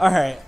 All right,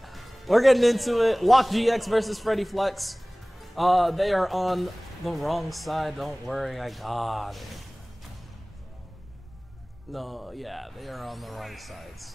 we're getting into it. Lock GX versus Freddy Flex. Uh, they are on the wrong side. Don't worry, I got it. No, yeah, they are on the wrong sides.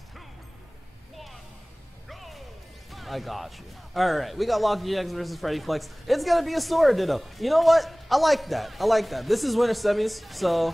I got you. Alright, we got Lock GX versus Freddy Flex. It's gonna be a Sora Ditto. You know what? I like that. I like that. This is winners semis, so...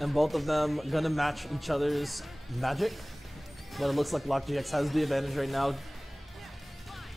And both of them gonna match each other's magic. But it looks like Lock GX has the advantage right now.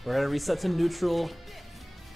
We're gonna reset to neutral.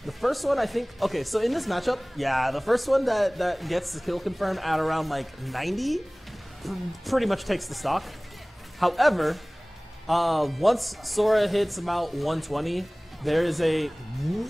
The first one, I think, okay, so in this matchup, yeah, the first one that, that gets the kill confirmed at around like 90 pretty much takes the stock. However, uh, once Sora hits about 120, there is a,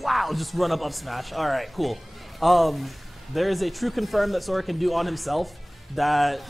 wow, just run up up smash. All right, cool. Um, there is a true confirm that Sora can do on himself that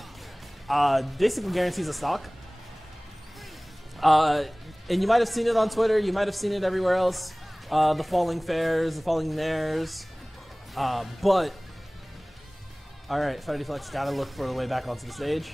uh, basically guarantees a stock. Uh, and you might have seen it on Twitter, you might have seen it everywhere else uh, the falling fairs, the falling nairs. Uh, but, alright, Freddy Flex gotta look for the way back onto the stage.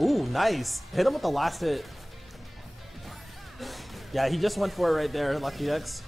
Ooh, nice. Hit him with the last hit. Yeah, he just went for it right there, Lock GX.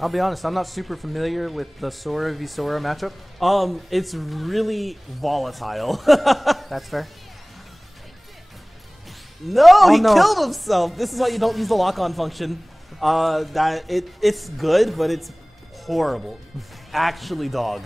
I'll be honest, I'm not super familiar with the Sora v Sora matchup. Um, it's really volatile. That's fair. No, oh, he no. killed himself. This is why you don't use the lock-on function. Uh, that it it's good, but it's horrible. Actually, dog.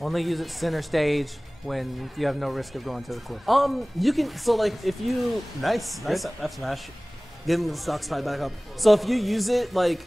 Only use it center stage when you have no risk of going to the cliff. Um, you can so like if you nice nice F smash, getting the stock slide back up. So if you use it like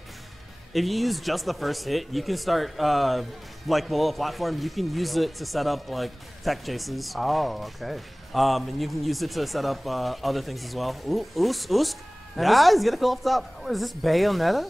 if you use just the first hit, you can start uh like below the platform. You can use it to set up like tech chases. Oh, okay. Um, and you can use it to set up uh, other things as well. Ooh, Oosk, Oosk. Yeah, he's gonna kill off top. What is this Bayonetta?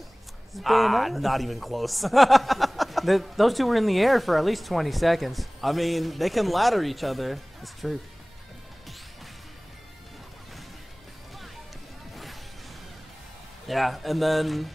Is ah, not even close. the, those two were in the air for at least 20 seconds. I mean, they can ladder each other. It's true. Yeah, and then...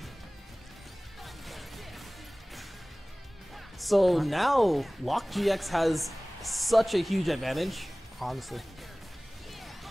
So now, Lock GX has such a huge advantage. Honestly.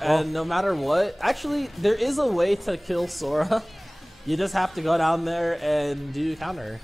And no matter what, actually, there is a way to kill Sora. you just have to go down there and do counter.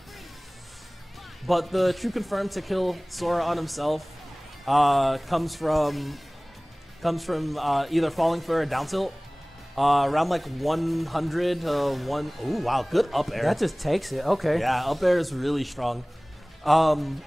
But the true confirm to kill Sora on himself uh, comes from comes from uh, either falling for a down tilt uh, around like 100 uh, one. Ooh, wow, good up air. That just takes it. Okay. Yeah, up air is really strong. Um,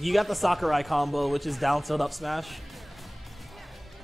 you got the Sakurai combo, which is down tilt up smash.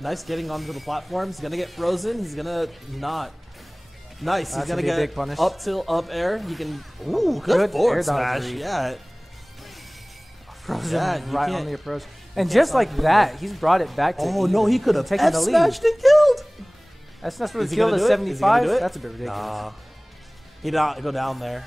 Nice getting onto the platform. He's gonna get frozen. He's gonna not. Nice. That's He's gonna get up till up air. He can. Ooh, good, good forward smash. Yeah. Frozen yeah, right on the approach. And just like that, he's brought it back to. Oh no, he could have taken the lead. smashed and killed. That's not supposed to kill at 75. That's a bit ridiculous. Nah. He did not go down there.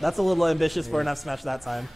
That's a little ambitious yeah. for an F smash that time.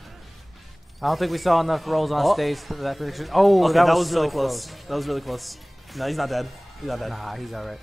I don't think we saw enough rolls on oh. stage for that prediction. Oh, okay, that, that, was, was so really close. close. That was really close. No, he's not dead. He's not dead. Nah, he's alright.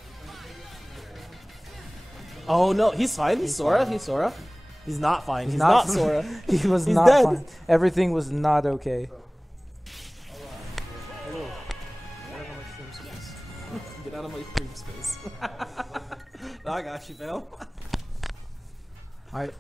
Oh no, he's fine. He's, he's Sora. Fine. He's Sora. He's not fine. He's, he's not, not Sora. he was he's not dead. fine. Everything was not okay. Get out of my stream space. I got you, Bill. Alright.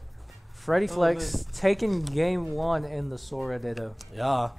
Freddy oh, Flex taking game one in the Sora Ditto. Yeah.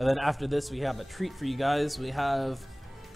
And then after this, we have a treat for you guys. We have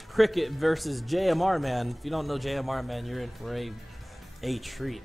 Cricket versus JMR Man. If you don't know JMR Man, you're in for a a treat.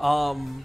Um,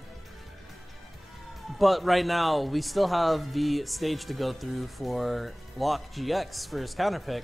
but right now, we still have the stage to go through for Lock GX for his counter pick.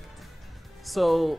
So,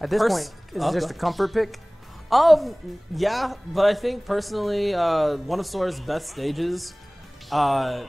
at this point, is it just a comfort pick? Um, yeah, but I think personally, uh, one of Sora's best stages uh,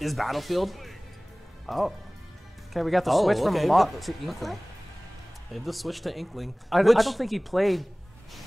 is Battlefield. Oh. Okay, we got the oh, switch okay. from Lock to Inkling. Okay. The switch to Inkling. I, which, I don't think he played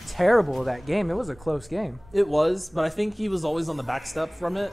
terrible that game. It was a close game. It was, but I think he was always on the back step from it.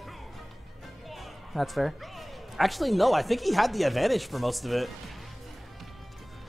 That's fair. Actually, no. I think he had the advantage for most of it.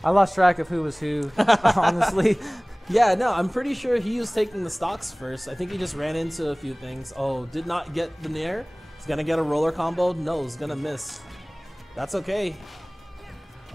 I lost track of who was who, honestly. Yeah, no, I'm pretty sure he was taking the stocks first. I think he just ran into a few things. Oh, did not get the Nair. He's gonna get a roller combo. No, he's gonna miss. That's okay.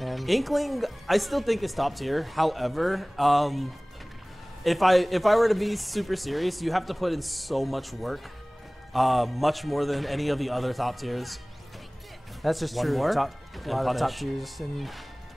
And Inkling, I still think is top tier. However, um, if I if I were to be super serious, you have to put in so much work, uh, much more than any of the other top tiers. That's just One true. More, top, a lot punish. of top tiers in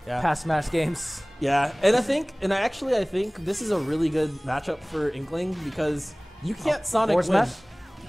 yeah. past Smash games. Yeah, and I think, and I actually I think this is a really good matchup for Inkling because you can't oh, Sonic win. Smash?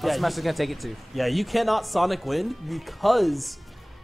Yeah, Smash is gonna take it too. Yeah, you cannot Sonic win because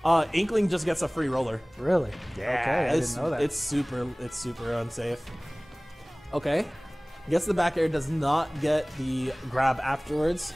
uh, Inkling just gets a free roller. Really? Yeah. Okay, I didn't know that. It's super, it's super unsafe. Okay. Gets the back air, does not get the grab afterwards.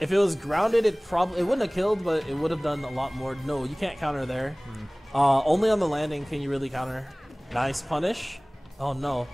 If it was grounded, it probably it wouldn't have killed, but it would have done a lot more. No, you can't counter there. Hmm. Uh, only on the landing can you really counter. Nice punish. Oh no.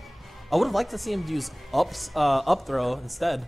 I would have liked to see him use ups, uh, up throw instead.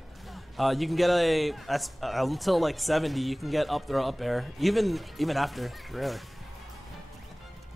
Uh, you can get a uh, until like 70. You can get up throw up air even even after. Really?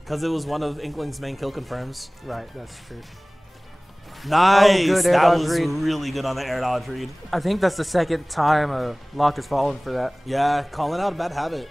Because it was one of Inkling's main kill confirms. Right, that's true. Nice. Oh, that was read. really good on the air dodge read. I think that's the second time a lock has fallen for that. Yeah, calling out a bad habit.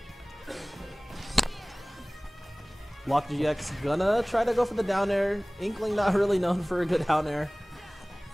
Lock GX gonna try to go for the down air. Inkling not really known for a good down air.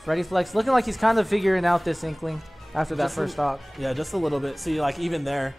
Freddy Flex looking like he's kind of figuring out this Inkling after that just first stop. Yeah, just a little bit. See, like even there.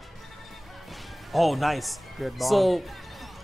Oh, nice. Good ball. So,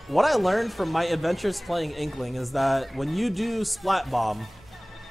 what I learned from my adventures playing Inkling is that when you do Splat Bomb,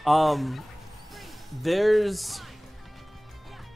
um, there's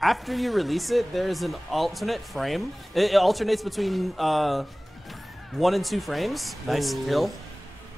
after you release it, there's an alternate frame. It, it alternates between uh, one and two frames. Nice Ooh. kill.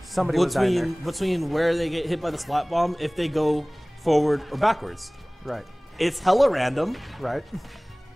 Somebody between between where they get hit by the splat bomb if they go forward or backwards. Right. It's hella random. Right.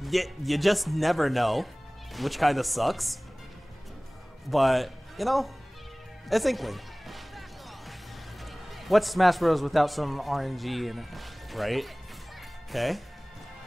You, you just never know, which kind of sucks. But, you know, it's Inkling. What's Smash Bros. without some RNG in it? Right. Okay.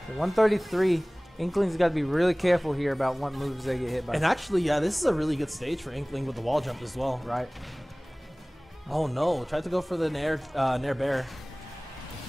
133 Inkling's got to be really careful here about what moves they get hit by. And actually, yeah, this is a really good stage for Inkling with the wall jump as well. Right. Oh no, tried to go for the Nair, uh, Nair Bear.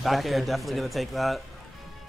Back, Back air, definitely going to take that.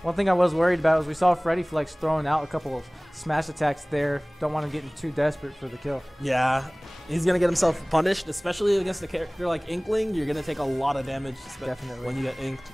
One thing I was worried about was we saw Freddy Flex throwing out a couple of smash attacks there. Don't want him getting too desperate for the kill. Yeah, he's going to get himself punished, especially against a character like Inkling. You're going to take a lot of damage Definitely. when you get inked.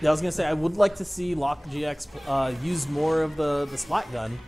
Yeah, I was gonna say I would like to see Lock GX uh, use more of the the splat gun.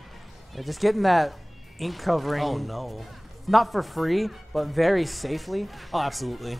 Yeah, just getting that ink covering. Oh no! Not for free, but very safely. Oh, absolutely.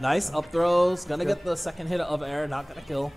Nice up throws. Gonna Good. get the second hit of air. Not gonna kill.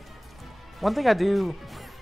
One thing I do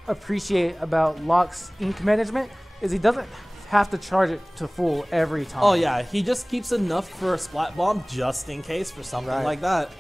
appreciate about Lock's ink management is he doesn't have to charge it to full every time. Oh yeah, he just keeps enough for a splat bomb just in case for something right. like that.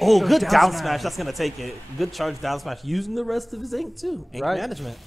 Oh, good down, down smash. smash. That's gonna take it. Good charge down smash. Using the rest of his ink too. Ink right. management.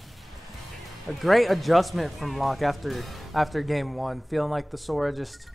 A great adjustment from Lock after after game one. Feeling like the Sora just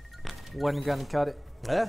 wasn't gonna cut it. Yeah.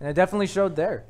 And it definitely showed there.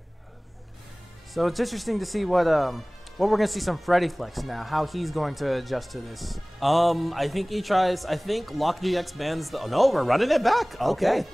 So it's interesting to see what um what we're gonna see some Freddy Flex now. How he's going to adjust to this. Um, I think he tries. I think Lock GX bans the. Oh no, we're running it back. Okay. okay.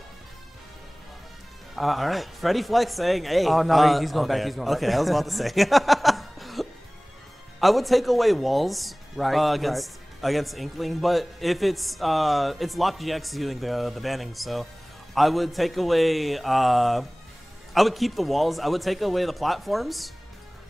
Uh, all right, Freddy Flex saying, "Hey." Oh no, uh, he's going okay. back. He's going okay, back. Okay, I was about to say. I would take away walls right, uh, against right. against Inkling, but if it's uh, it's Lock GX doing the the banning, so I would take away. Uh, I would keep the walls. I would take away the platforms,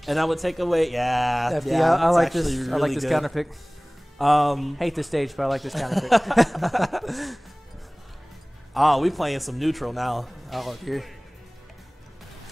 and I would take away. Yeah, yeah. yeah I, like this. Really I like this good. counter pick. Um, Hate this stage, but I like this counter pick. Oh, we playing some neutral now. Oh, here.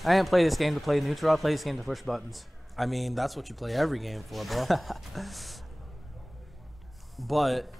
I didn't play this game to play neutral. I play this game to push buttons. I mean, that's what you play every game for, bro. but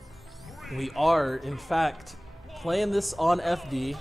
we are, in fact, playing this on FD.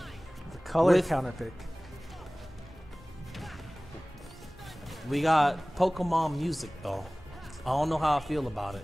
The color counter pick. We got Pokemon music, though. I don't know how I feel about it.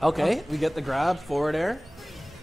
Okay, we get the grab, forward air.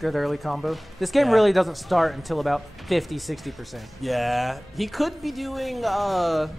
Good early combo. This game yeah. really doesn't start until about 50, 60%. Yeah. He could be doing, uh,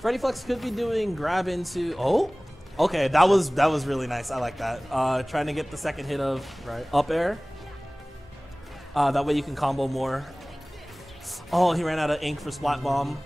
Freddy Flex could be doing grab into, oh, okay. That was, that was really nice. I like that. Uh, trying to get the second hit of right. up air. Uh, that way you can combo more. Oh, he ran out of ink for Splat Bomb.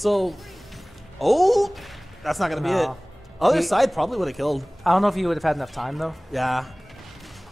So, oh, that's not gonna be it. Other He- side probably would have killed. I don't know if he would have had enough time though. Yeah.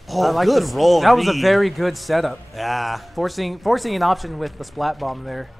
Oh, like good this- roll. That was a very good setup. Yeah. Forcing forcing an option with the splat bomb there.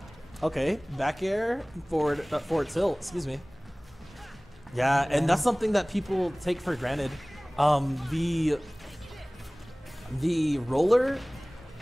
Okay. Back air, forward, uh, forward tilt. Excuse me. Yeah, and that's something that people take for granted. Um, the the roller,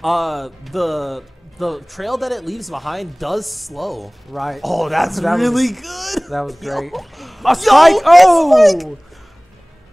uh, the the trail that it leaves behind does slow. Right. Oh, that's That was- really good. That was great. Yo. A spike! Yo, Oh!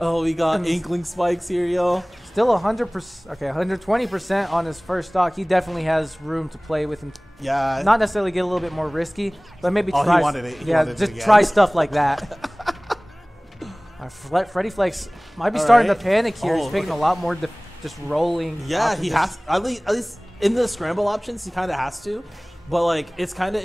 Oh, we got inkling spikes here, yo. Still 100%. Okay, 120% on his first stock. He definitely has room to play with and Yeah. not necessarily get a little bit more risky, but maybe Oh, he try. wanted it. He yeah, wanted just again. try stuff like that. Fle- Freddy Flex might be All starting right. to panic here. Oh, He's picking okay. a lot more def- just rolling. Yeah, he has at least at least in the scramble options he kind of has to, but like it's kind of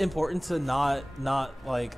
important to not not like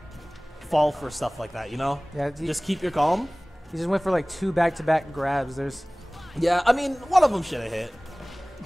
fall for stuff like that, you know? Yeah, he, Just keep your calm. he just went for like two back-to-back grabs. There's Yeah, I mean one of them should have hit.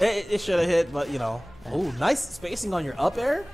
It, it should have hit, but you know. Oh, nice spacing on your up air.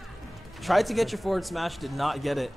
Tried to get your forward smash, did not get it.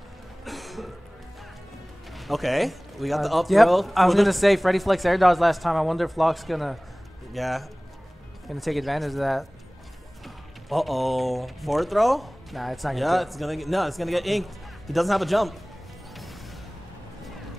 Okay, we got the uh, up yep. throw. I was gonna say Freddy Flex air dodge last time. I wonder if Lock's gonna Yeah. gonna take advantage of that. Uh oh. Forward throw. Nah, it's not gonna. Yeah, it's gonna get no, it's gonna get inked. He doesn't have a jump.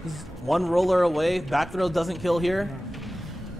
He's- One roller away. Back throw doesn't kill here.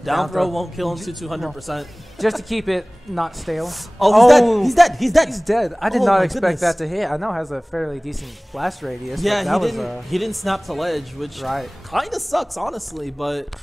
Down, Down throw, won't kill him to 200%. just to keep it not stale. Oh, he's dead. He's dead. He's dead. He's dead. I did Oh not expect goodness. that to hit. I know it has a fairly decent blast radius. Yeah, but that he was, didn't. uh, he didn't snap to ledge, which Right. kind of sucks, honestly. But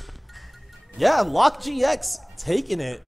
yeah, Lock GX taking it.